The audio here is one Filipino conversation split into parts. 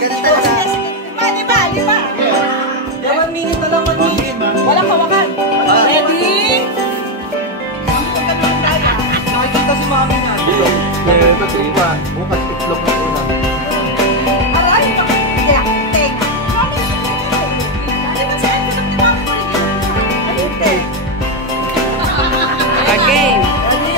ganun talaga. Diba, diba, diba? One minute na lang, one minute. Walang hawakan. Ready? Nakikita si mami. Eh, kasi pa,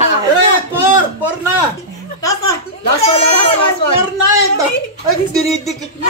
Eh, four. Four na. Last one, last one, last one. Four na ito. Ay, dinidikit mo.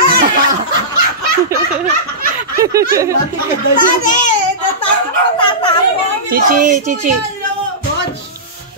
Ate, tatapos ko, tatapos. Chichi, chichi.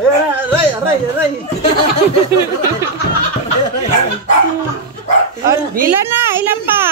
Ayan, aray, aray, aray. Ilan na? Ilan pa?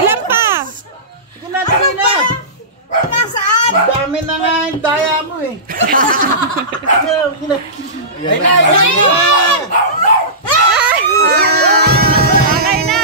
Ilan pa? Sige na, sige na. Nasaan? Dami na nga yung daya mo eh. Sige na. Ayun na, ayun na. Okay na.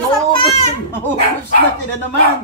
Maubos, maubos na sila naman.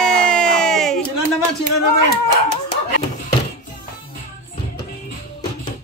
Yay! Sila naman, sila naman.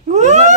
Ready?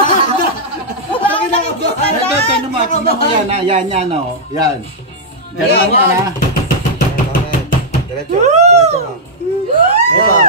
Bakit ba? Ano ba? Tignan mo, tignan mo yan ha. Yan, yan o. Yan. Yan lang yan ha. Diretso, diretso. Yan.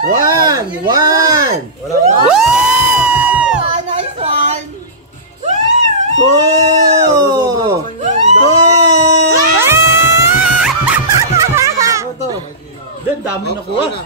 One! One! Wala, wala. Ah, nice one. Two! Two! Dan, dami na kuha.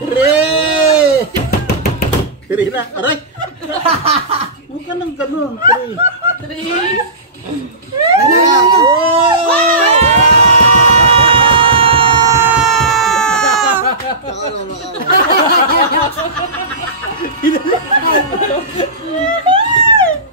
Three! Three na. Aray! Huwag ka nang ganun. Three. Three. Ayan.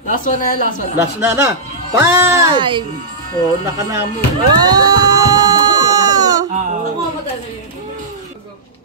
Last one na, last one. Last na na. Five! Five. Oh, nakanamo. Oh!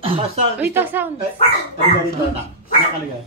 Basta. Wait, the sound. Eh, Halika dito na. Nakalagay.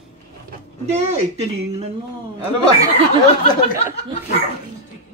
Hindi, tinignan mo. Ano ba?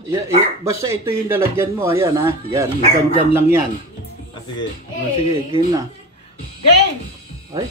Ya- basta ito yung lalagyan mo. Ayan ha. Yan. Dyan, dyan lang yan. Ah, sige. Oh, sige, game na. Game! Ay.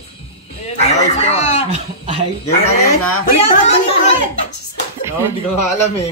Ayos ko. Game na, game na. Kaya naman yan! No, hindi ko nga alam eh.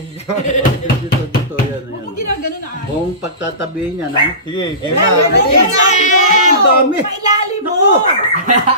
Dito, dito. Yan, yan. Ginagano na. Kung pagtatabihin yan ha. Sige, game na. Ang dami. Pailalim mo!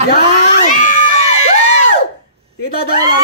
Yan! Tita Dala.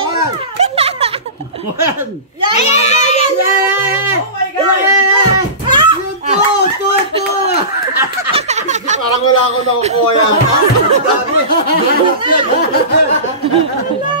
One. One. Yan, yan, yan, yan! Oh my God! Two, two, two. Parang wala ako nakukuha yan.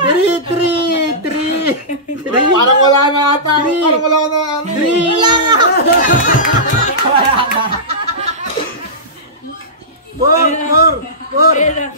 Three, three, three. Three. Parang wala na ata. Three. Parang wala ko na ano. Three. Four, four.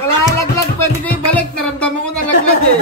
Wala ka laglag. Pwede ko ibalik. Naramdaman ko na laglag eh.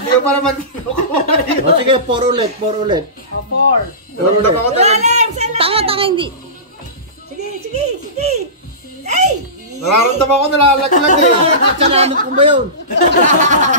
Hindi ko pa naman kinukuha. O sige, four ulit, four ulit. Four. Four ulit. Naramdaman ko na. Tanga, tanga, hindi. Sige, sige, sige. Ay! Nararamdaman ko nalalaglag eh. Kasalanan ko ba yun?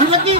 Nilagay.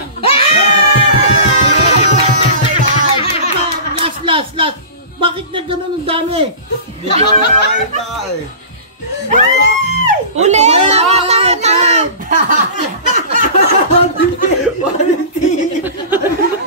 Last, last, last. Bakit na ganun ang dami? Hindi ko nakakita ka eh. Ulit! Tama, tama, tama.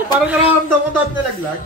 Parang nararamdaman ko dahil nalaglag.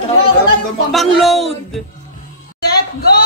Nararamdaman ko. Pang load. Set, go!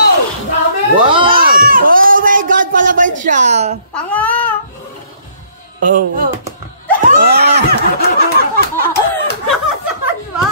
One! Oh my God, palabay siya. Tanga! Oh. Saan ba?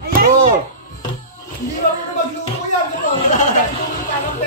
Ayan. Two!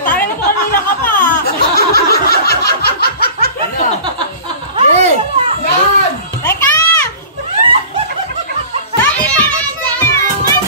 Tayo na kanina ka pa. Eh! Teka! Sabi pa dyan!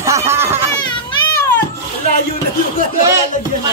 Layo na yung na.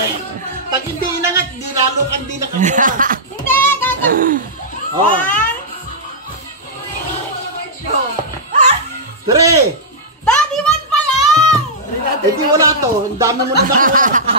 Pag hindi inangat, di lalo kang di nakakuha. Hindi! Gato! Oh, One! Three! Daddy, one pa lang! Eh di wala to, ang dami mo na nakuha.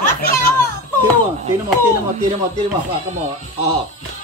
Tino mo, tino mo, tino mo, tino mo, tino mo, haka mo. Oo.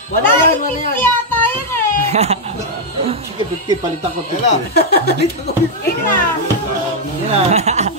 Wala yan, wala yan. yata yun. Sige, 50, palitan ko 50. Game na. Yan na,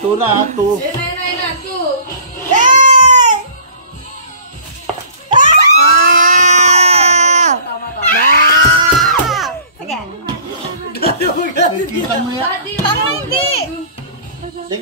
two na, ha, two. Hey! Ah! Sige. Kita mo yan.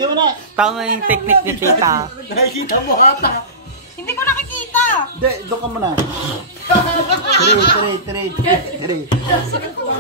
Mo na. Tama yung technique ni tita. Nakikita mo hata. Hindi ko nakikita. Hindi, doon ka muna. Three, three, three, three. Three,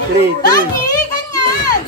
three. Daddy, ganyan.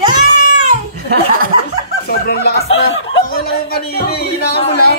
Yay! Sobrang lakas na. Ako lang yung kanina eh. Hinaan mo lang.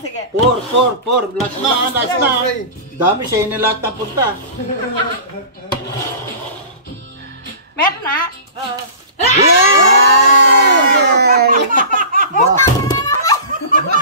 Sige. Four, four, four. Last na, ha, last na. Dami sa'yo na lahat napunta. Meron na. Ba?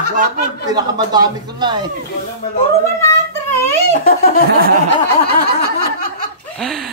Bago, pinakamadami ko na eh. Puro na na, Trey.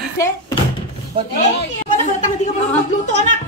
Vincent? Eh, wala ka tanga, di ka marunong magluto, anak.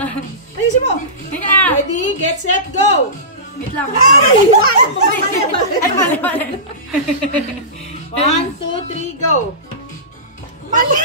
Ayusin mo. Ready, get set, go. Wait lang. Ay, Ay, mali, mali. One, two, three, go. Mali!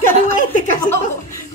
Kaliwete kasi to.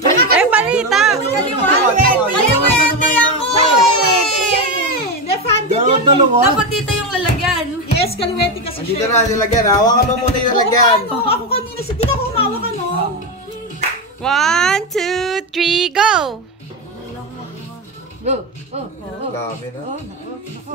Eh, balita! Kaliwete! kaluluwa. Dapat dito yung lalagyan. Yes, kaluwete kasi siya. Dito na nilalagyan. Hawakan mo muna yung lalagyan. Oo, ano, ako kanina. Hindi na ako humawak ano. One, two, three, go! Go! Oh, oh, Dami na.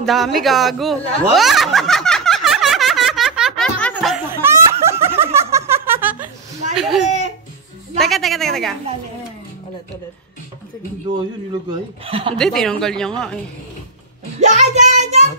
Dami gago. Wow! Teka, teka, teka, teka. Ulit, ulit. Hindi, yun. Hindi, tinanggal niya nga eh. Yan! Two,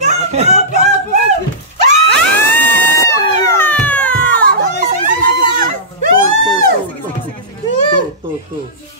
two,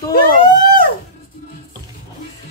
two.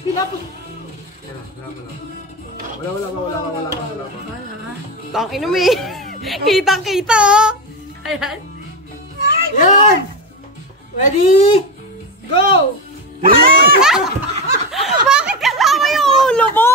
Pinapos. Wala, wala, wala, wala, wala, wala, wala. Tang inumi. Kitang kita oh. Yan! Ready? Go. Bakit kasama yung ulo mo?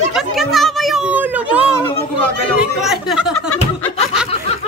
Bakit kasama yung ulo mo? Ano mo gumagalaw? Hindi ko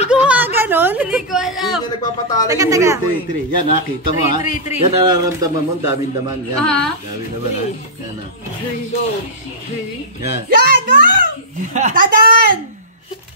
Gawa ganon? Hindi niya nagpapatalo. Teka, teka. Three, three. Yan, nakita mo ha. Three, three, three. Yan nararamdaman mo, daming daman. Yan. Daming daman ha. Yan ha. Go. Yan. Yan, go. Dadan.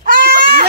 Ah!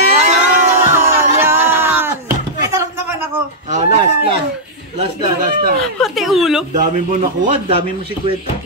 Yan. May tarap naman ako. Ah, last, last. Last na, last na. Pati ulo. Dami mo nakuha, dami mo si kwenta.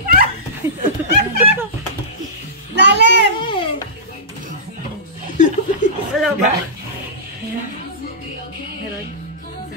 Lalim.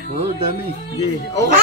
Oo, oh, dami. Sige. Okay.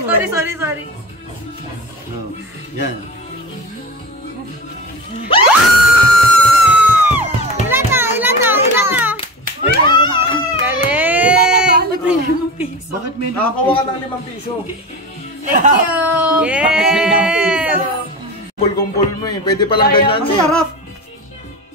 Sorry, sorry, sorry. Oh, yan. Ilan na, ilan na, ilan na. Galing. Bakit may Nakakuha ka ng limang piso. Yes. Kumpul-kumpul mo eh. Pwede palang ganyan eh.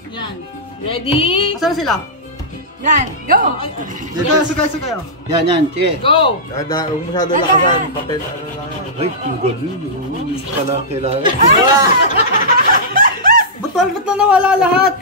Yan. Ready? Saan sila? Yan. Go. Sige, sige, sige. Yan, yan. Sige. Go. Dada, huwag masyado lakasan. Papel, ano lang yan. Ay, ang galing. Hindi pala kailangan. Ba't ba, ba't na nawala lahat?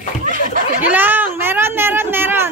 Sige lang. Meron, meron, meron.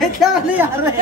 Eh, kaya nangyari.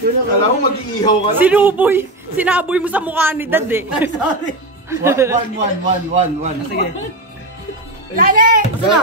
Kala ko mag-iihaw ka lang. Sinuboy. Sinaboy mo sa mukha ni dad eh. Sorry. One, one, one, one, one. Sige. Lalim. Saan na?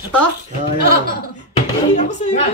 Ito? Ah, yan.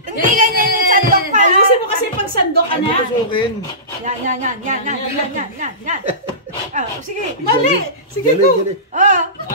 Hindi ganyan yung sandok pa. Ayusin mo kasi pag sandok ka Ano na. tusukin? Yan, yan, yan, yan, yan, yan, yan, yan, yan. Ah, sige. Mali. Sige, go.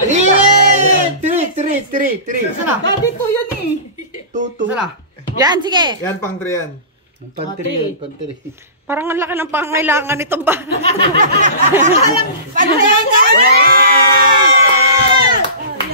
Yeah! Three, three, three, three. Saan na? Daddy to yun eh. Two, two. Saan na? Yan, sige. Yan, pang 3 yan. Pantry yan, pantry. Parang ang laki ng pangailangan nitong ba. Alam,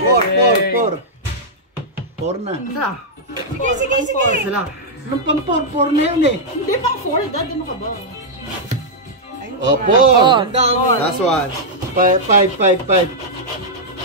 Four, four, four. Four na. Sige, sige, sige. Sila. Anong pang four? Four na yun eh. Hindi pang four, dad. Ano ka ba? Oh, four. Last one. Five, five, five, five.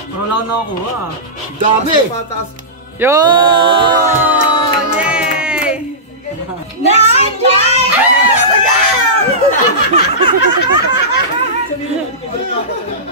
Pero wala na ako ah. Dami! Patas. Yun! Yay! Next in line!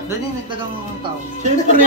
Dali, nagtagang mga tao. Siyempre!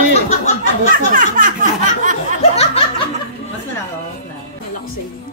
Mas na ako.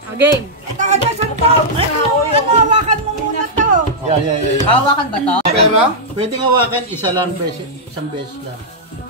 Oh, game. Ito ka dyan sa to. Ano, ano, hawakan mo muna to. Yan, yan, yan. Hawakan ba to? Pera? Pwede hawakan, isa lang beses, isang beses lang.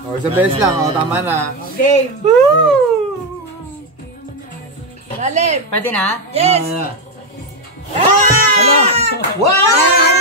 Oh, isang beses lang. Oh, tama na. Game. Lalim. Pwede na? Yes. Ah, Wow!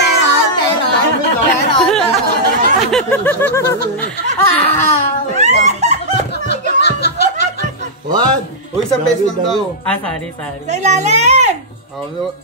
What? Uy, isang beses lang daw. Ah, sorry, sorry. Sa ilalim! Oh, no.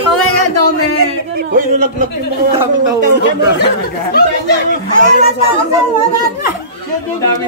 Oh my God, Domen! Uy, nulaglag yung mga namin na hulog. Ay, natawa sa wanan! Dami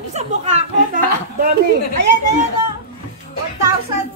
ko sa mukha ko, no? Dami. Ayan, ayan, no? 1,000.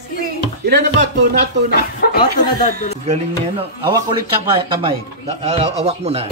Sige. Ilan na ba? Tuna, tuna. Oh, ito na dad. Galing niya, no? Awak ulit sa pa- kamay. Da- ah, awak mo na.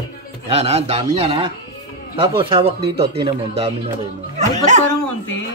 Yan, ha? Dami yan, ha? Tapos hawak dito, tinan mo, dami na rin. Ay, ba't parang unti?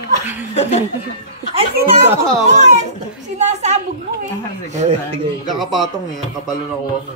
Ay, sinabog mo eh. Sinasabog mo eh. Eh, sige. Kakapatong eh. Ang kapalo na kuha mo.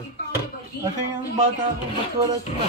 Kasi yung bata ko, ba't wala sila?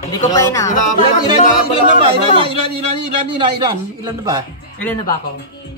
Hindi ko pa ina. Inaabot Ilan, ilan, ilan na ba? Ilan, ilan, ilan, ilan, ilan, ilan, na ba? Ilan na ba ako?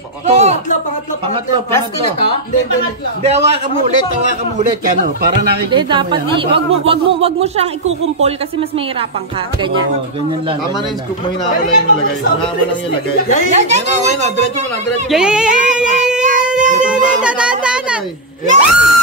Pangatlo, pangatlo, Pangatlo, Last na to? Hindi, hindi, hawakan mo ulit, hawakan mo ulit. Yan, oh, para nakikita dapat mo yan. wag mo, wag mo, wag mo siyang ikukumpol kasi mas mahirapan ka. Ganyan. Oo, ganyan lang. Tama na yung scoop mo. Hinama lang yung lagay. Hinama lang yung lagay. Yan na, okay na. Diretso mo na. Diretso mo Yeah, na. yeah, yeah, yeah, yeah, yeah, yeah, yeah, yeah, yeah, da, da, da, da. Sapa, sapa, sapa. Sapa.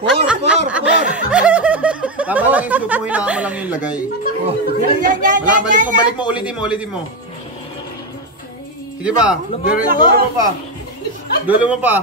Four, four, four. Tama lang yung scoop mo. Hinama lang yung lagay. Yan, yan, yan, Wala, yan, balik mo, balik mo. Ulitin mo, ulitin mo. Sige pa. Dulo mo pa. Dulo mo pa.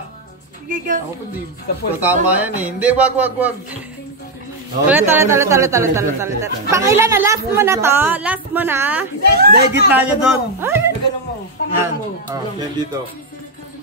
Ako pa di. So, tama yan eh. Hindi, wag, wag, wag. Oh, tala, tala, tala, tala, tala, tala, tala. Pangilan na, last mo na to. Last mo na. Hindi, gitna niya doon. Yan. Oh, yan dito.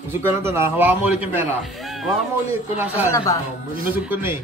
Usog ka na to na. Hawakan mo ulit yung pera. Hawakan mo ulit kung nasaan. Ano na ba? Oh, inusog ko na eh.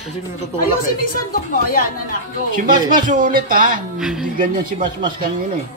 Kasi natutulak eh. Ano sinisandok mo? Ayan, anak. Go. Si Masmas ulit ha. Hindi ganyan si Masmas kanina eh.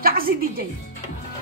Tsaka si DJ.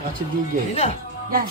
Tsaka si DJ. Yan na. Yan.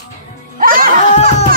Ah!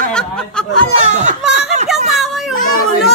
Ala! Mga yung ulo?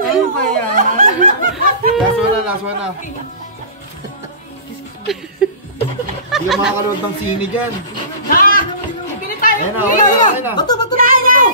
Ayun pa yan. Last one na, last one na. Hindi ka makakanood ng sine dyan. Ha? Ayun na, okay na. Bato, bato, bato, bato.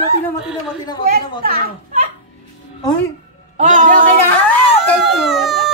Mati na, mati na, mati na, mati na, mati na. Ay! Oh, okay na. Thank you!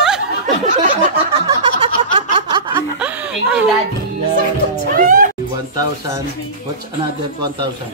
Thank you, Daddy. 1,000. What's another 1,000?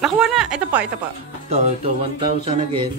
Nakuha na. Ito pa, ito pa. Ito, ito, 1,000 again.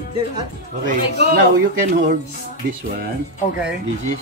Okay, now you can hold this one. Okay. This is.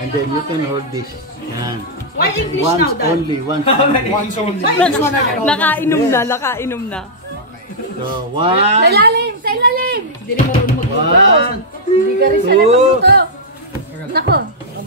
And then you can hold this. Yan. Why English Once now, Dad? only, once only. Once only. Nakainom na, nakainom na. So, one, Ilalim, sa ilalim. one, Hindi ka rin sanay magluto. Nako,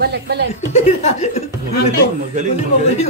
balik, balik. magaling, magaling, magaling.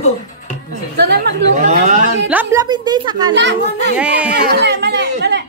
Sanay magluto. One, Lab, lab, hindi sa kanan. Yeah. Mali, mali, mali.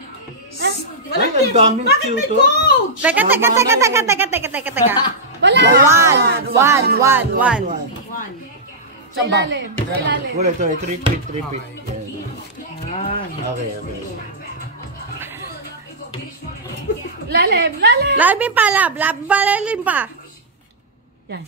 ay, ang daming cute. oh. Teka, teka, teka, teka, teka, teka, teka, teka. Wala. One, one, one, one. Sa ilalim, sa ilalim. Wala ito, repeat, repeat. Yan. Okay, okay. Lalim, lalim. Lalim pa, lab, lab, lalim pa. Yan.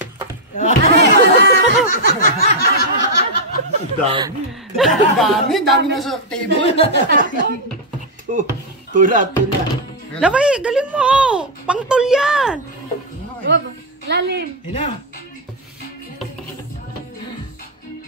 Dami. Dami, dami na sa table. Tu- Tuna, tuna. Labay, galing mo. Pangtol yan. Lalim. Ina.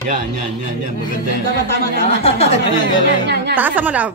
Yan, yan, yan, yan. Maganda yan. Tama, tama, tama. Yan, yan, yan. Yan, yan. Taas mo lang.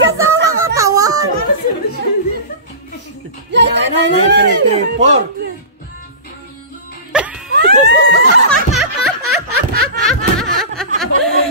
Kasama katawan. Three, three, three, four.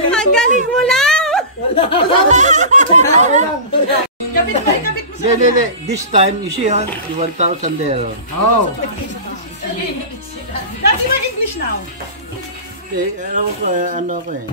Ang galing mo lang. Kapit mo, kapit mo sa Hindi, hindi, hindi. This time, you see, huh? The 1,000 there. Oh. Dati ba English now? Eh, ano ko, eh, ano ko eh.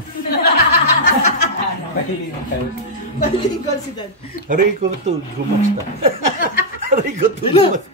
Bilingual si Dad. Aray ko to, gumasta. Aray ko to, gumasta.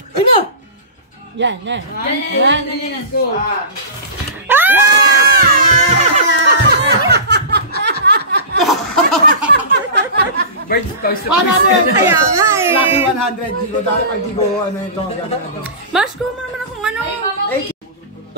Yan, yan. Yan, yan, yan. Go. Kaya nga eh. Lucky 100. Di ko dahil pag di ko ano ito. Mas ko mo naman akong ano.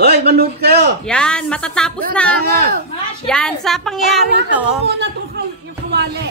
Hoy, manood kayo! Yan, matatapos na. Yan, sa pangyayaring to.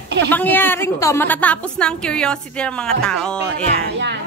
Sa pangyayaring to, matatapos na ang curiosity ng mga tao. Yan. Yan.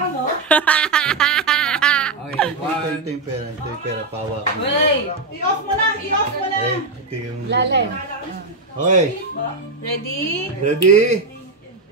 Ito, ito yung pera, ito yung pera, pawa ka. I-off mo na, i-off mo na. Eh. Lalim. Hoy, Ready? ready?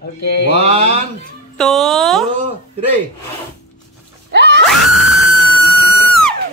Okay. One, Two. two, three.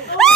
Ano?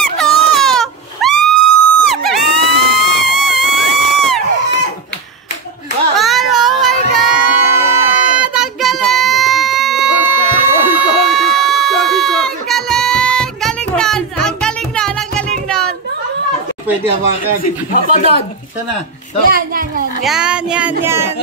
Pwede hawakan. Kapadad. Sana. So, Yan, yan, yan. Yan, yan, yan.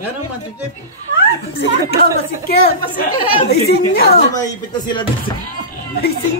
Ano matikip? Masikip! Ay, niya! Kasi maipit na sila dito.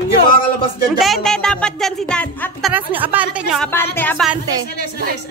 Yung mga kalabas dyan. Hindi, hindi. Dapat dyan si Dad. Atras nyo. Abante nyo. Abante, abante.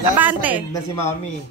Abante. Na si mami.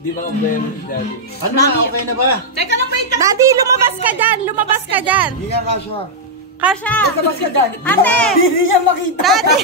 Ano na, okay na ba? Teka lang, wait. Daddy, lumabas ka dyan. Lumabas ka dyan. Hindi nga kasha. Kasha. Labas ka dyan. Ate. Hindi niya makita. Daddy.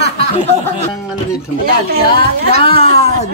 Ang ano dito? Yan! Yan!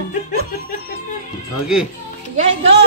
Okay. Okay, go.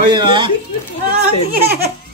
Oh, yun ha? Oh, sige.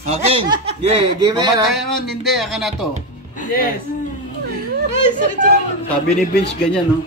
Okay. Yeah, give it Mamatay naman, hindi. Aka na to. Yes. Sabi ni Vince, ganyan, no?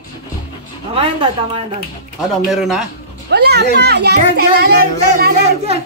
Tama yan, dad. Tama yan, dad. Ano, meron na? Wala pa. Yan, Yan, sa yan, lalim, yan, sa yan, lalim. yan,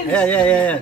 yan. Ayan, ayan, ayan, ayan.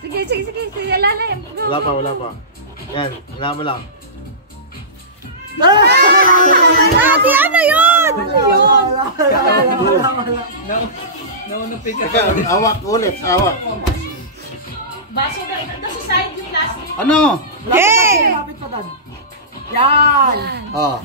Sige, sige, sige. Sa lalim. Go. Wala pa, wala pa. Yan, wala mo lang. Daddy, ano yun? Teka, awak ulit, awak. Baso na, ito sa side yung plastic. Ano? Game. Lapit pa, dad. Yan! Oh,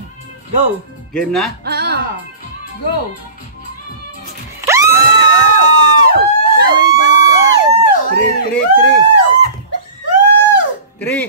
Go! game na? Ah, Go. Three, three, three. Three.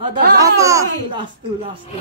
Ah, dad. Apa? Last two, last two.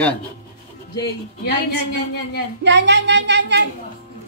Yan. Jay. Yan, yan, yan, yan, yan. Yan, yan, yan, yan, yan.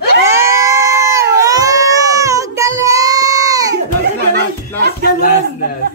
Eh! Wow! Ang galing! Last na, last, last. Ganun!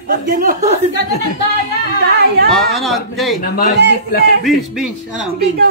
Ba't ganun? Ganda ng daya. Oh, ano, Jay? Vince, Vince, ano, Vince?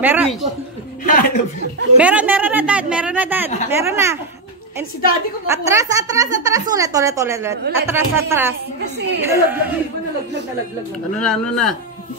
Meron. Meron, meron na dad. Meron na dad. Meron na. And Si daddy ko Atras, atras, atras ulit, ulit, ulit, ulit. Atras, atras. Ano na, ano na?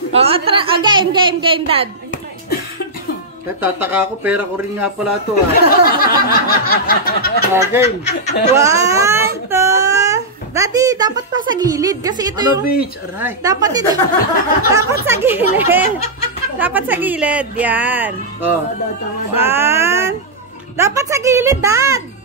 Oh, atras. Ah, game, game, game, dad. Tataka ako, pera ko rin nga pala ito ah. Ah, game. One, two. Daddy, dapat pa sa gilid kasi ito Ano, yung... Vince? Aray. Dapat ito. dapat sa gilid. Dapat sa gilid. Yan. Oh. One. Dapat sa gilid, dad.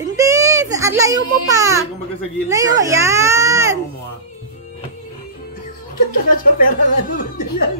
Hindi. Ang layo mo pa. Layo, ka, yan. Ah. Siya pera nga naman yan.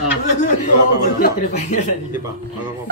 Ah. Wala pa, wala. Hindi pa. Wala pa.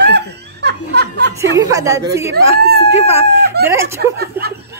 Sige pa, dad. Sige pa. Sige pa. Diretso pa.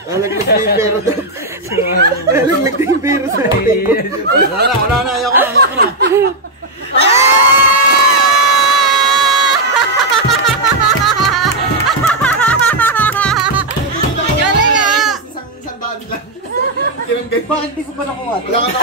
Lalaglag na yung pera doon. Lalaglag na yung pera sa Wala na, wala na. Ayoko na, ayoko na. Galing Tinanggay. Bakit di ko pa nakuha? Wala ka na.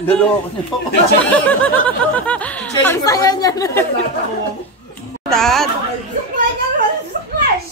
Dalawa ko niyo. Ang saya niya. Dad.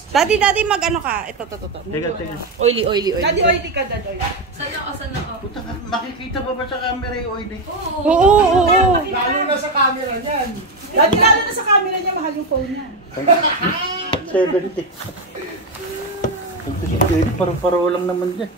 Daddy, daddy, mag ano ka? Ito, ito, ito. ito. Teka, teka. Oily, oily, oily. Daddy, oily ka, daddy. Puta ka, makikita pa ba sa camera yung oil eh? Oo, oo, oo. Daddy, lalo na sa camera niya, mahal yung phone niya. 70. Ito si Jerry, parang-paro lang naman dyan.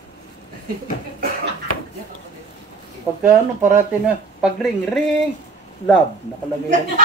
Pagka ano, parati na, pag ring, ring, love, nakalagay lang.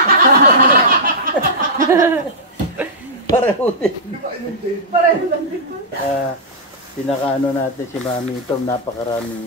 Pareho din. Pareho lang. Ah, pinakaano natin si Mami Tom, napakarami.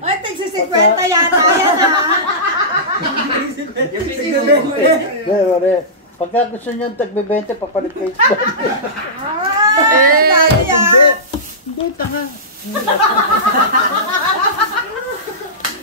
Ay, tigsi 50 yata yan, ha? Hindi, wala. Pagka gusto niyo ng tagbe-20, papalit kayo sa Eh, daddy, ah. Hindi, tanga.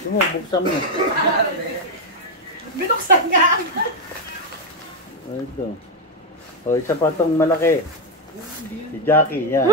Sige, buksan mo. Binuksan nga. Oh, ito. O, isa pa itong malaki. Si Jackie, yan.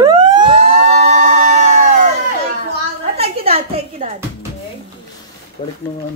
Ah, thank you, dad. Thank you, dad. Balik mo nga.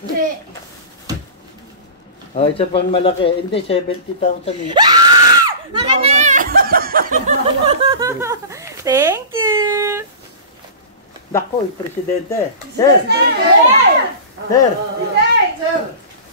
Hindi. O, isa pang malaki. Hindi, 70,000 eh. Thank you. Nako, yung presidente. Sir! Sir!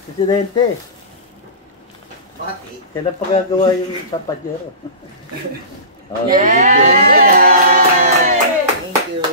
Presidente. Kailan pa gagawa yung sapatero? oh, Thank you.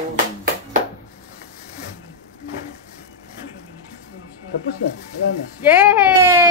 Tapos na. Wala na. Yay!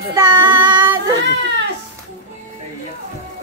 Thanks, Dad!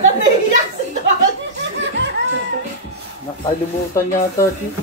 Naiiyak si dad. Nakalimutan yata si...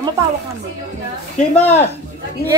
Mapawak ka mo. Si Mas! Yay!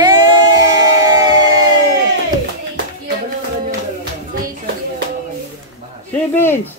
Thank you. Thank you. Si Vince!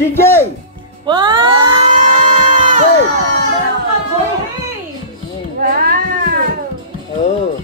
Si Jay! Wow! Jay! Wow! Oh.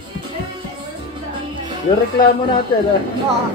Yung reklamo natin, ah.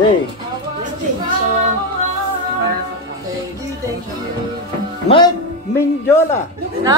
Jay. Mike Minjola. Nice!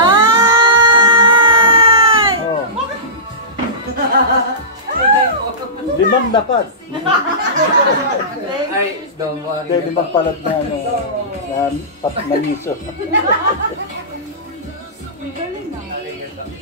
Oh. Limang dapat. Ay, don't worry. Hindi, limang palat na ano. Na, pat na miso.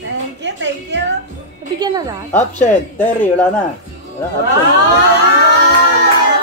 Thank you, thank you. Nabigyan na lahat? Absent. Terry, wala na. Wala, absent.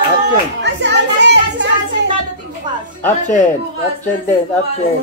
Absent. Ay, si Alcen! Si Alcen dadating bukas. Absent. Absent din. Absent.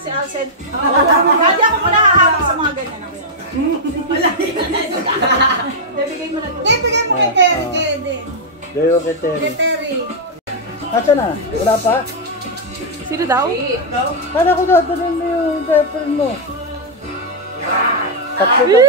Si Alcen. Daddy, ako muna hahawak sa mga ganyan. Wala Bibigay mo na. Hindi, bigay mo kay Terry. kay- Hindi. Deo kay Terry. Kay Terry. Asa na? Wala pa? Sino daw? Kala ko dadalhin mo yung girlfriend mo. Tatlo tatlo.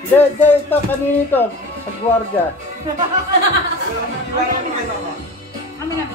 Hindi, hindi. Ito, kanina ito. Sa gwardiya. Kami na.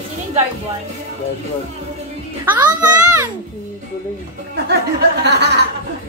Sino yung guard one? Guard one. Ako man! Tuloy.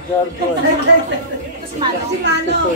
Guard one. Tapos Mano. Si Mano. Ito.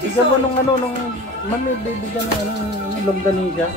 Bigyan mo nung ano, nung mami, bibigyan ng ano, yung longganisa.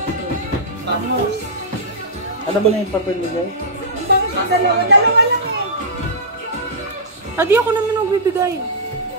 Ano ba na yung papel mo dyan? Dalawa, dalawa lang eh. Adi ako naman magbibigay.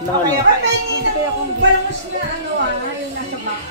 Na ano? Kaya may balangos na ano ah, yung nasa box.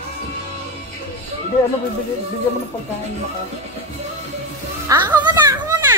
Hindi, ano, bibigyan, bigyan mo ng pagkain mo ka. Ako muna! Ako muna!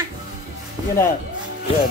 Yan na. Yan.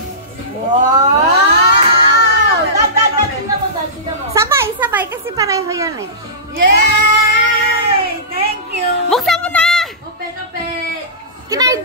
Wow! Dad, dad, dad, tingnan mo, dad, tingnan mo. Sabay, sabay. Kasi pareho yan eh. Yay! Thank you! Buksan mo na! Open, open. Kinard!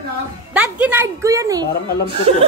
Dad, kinard ko yan eh. Parang alam ko to.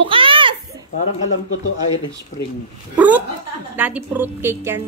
Bukas! Parang alam ko to Irish Spring. Fruit! Daddy, fruit cake yan.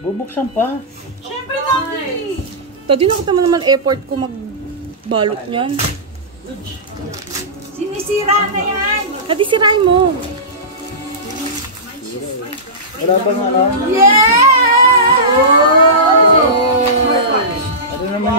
Bubuksan pa. Siyempre, Daddy! Daddy, nakita mo naman effort ko magbalot niyan. Sinisira na yan. Hadi sirain mo. Wala bang ano? Yeah! Ano naman?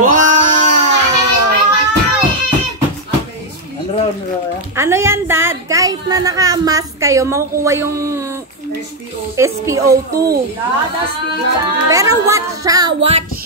Ano raw, ano raw? Ano yan, Dad? Kahit na naka-mask kayo, makukuha yung SPO2. Pero watch siya, watch.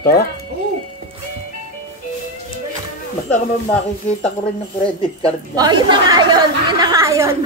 Ito? Basta ko naman makikita ko rin yung credit card niya. Oh, yun na nga yun. Yun na nga yun.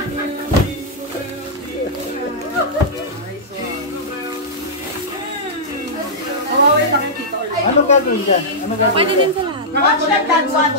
Ano gagawin dyan? Ano gagawin? Pwede din sa lahat. Watch like that one.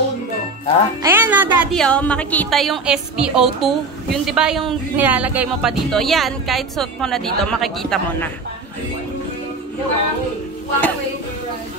Ha? Ayan na, Daddy, oh, makikita yung SPO2. Yun, di ba, yung nilalagay mo pa dito. Yan, kahit suot mo na dito, makikita mo na.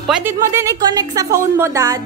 Pwede mo din i-connect sa phone mo, Dad.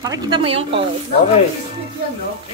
Makikita mo yung calls. Okay.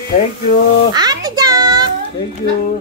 Thank you. Ate Jack! Thank you.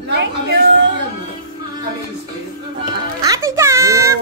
Ate Jack!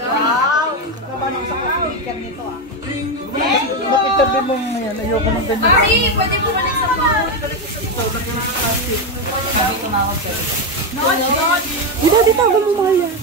Wow. Kabanong sa weekend nito ah. Bakit tabi mo ngayon? Ayoko ng ganyan. pwede bumalik sa phone. Dito, dito, gumumahal yan.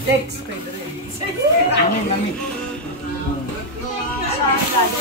Mami, mami.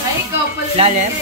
Ay, ikaw pala. Lalim?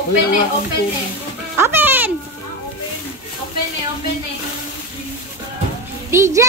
Open eh, open eh. Open! Open eh, open eh. DJ!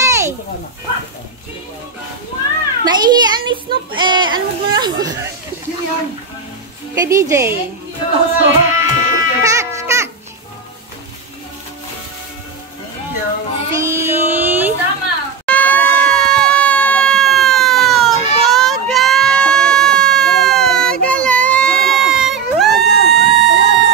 Naihiyan ni Snoop eh. Ano mo na? Kay DJ. Catch,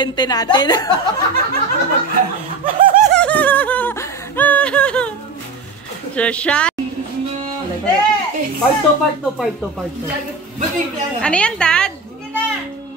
presidente natin. so, siya. Part 2, part 2, part 2, part 2. Ano yan, Dad?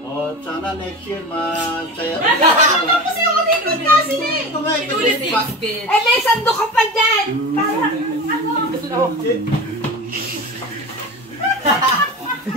Oh, sana next year masaya. Kasi yung ating klase na eh. Ito nga, ito nga. Eh, may sando ka pa dyan. Parang, ano?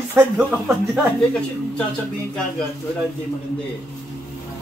Sando ka pa dyan. Hindi, kasi kung sasabihin ka agad, wala, hindi maganda eh.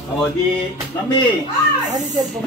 O, di, mami!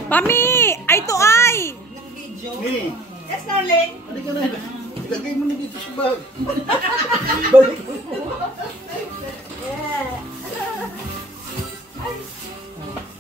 Mami! Eye to eye! Mi! Yes, darling. Halika na. Ilagay mo na dito sa bag.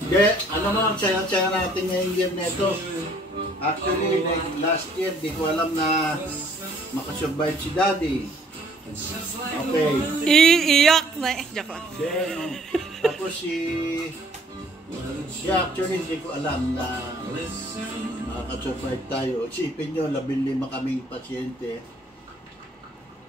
Hindi, ano mo, tsaya-tsaya natin ngayong year na ito. Actually, like last year, di ko alam na makasurvive si daddy. Okay. Iiyak na eh. Joke lang. Then, tapos si... Yeah, actually, hindi ko alam na makakasurvive tayo. Isipin nyo, labing lima kaming pasyente.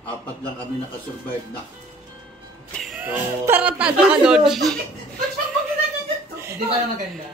Apat lang kami nakasurvive na. So, Taratado ka, Dodge. Hindi ba na maganda?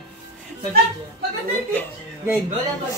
Sa video. Game. Wala ba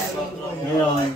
ngayon,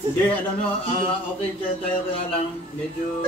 hindi, ano no, ah, okay dyan tayo kaya lang, medyo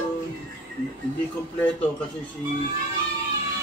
hindi kompleto kasi si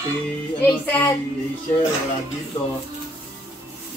si ano, Hazel. si Hazel wala dito.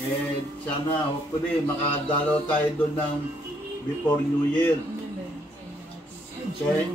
Eh, sana, hopefully, makadalaw tayo doon ng before New Year. Okay?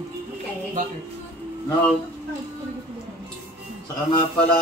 Bakit? Now, saka nga pala,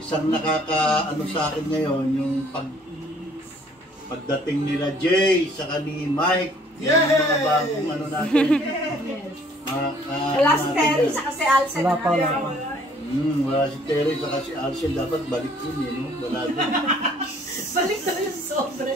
isang nakaka, ano sa akin ngayon, yung pag, pagdating nila Jay, saka ni Mike, yung mga bagong ano natin. Maka, Wala si Terry, saka si Alcen. Wala pa, wala pa. Hmm, wala si Terry, saka si Arcel, dapat balik yun eh, no? Wala din. Balik na yung sobre.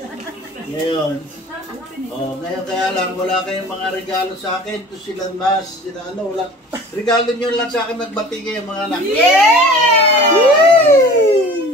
Ngayon, oh, ngayon kaya lang, wala kayong mga regalo sa akin, to sila mas, sila ano, wala. Regalo nyo lang sa akin, magbati kayo mga anak. Yay!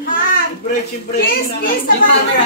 Hug! Break, siyempre. Kiss, kiss sa camera.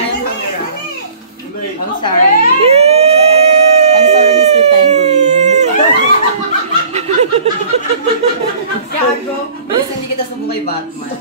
dali. I'm sorry. I'm Gago. Basta hindi kita subo kay Batman.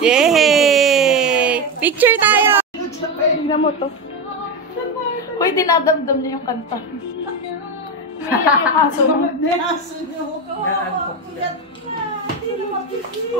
Yay! Picture tayo! Tingnan mo to. Hoy, dinadamdam niya yung kanta. Aso mo. Nehaso niyo.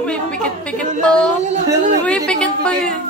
Umipikit-pikit to. Umipikit pa yun.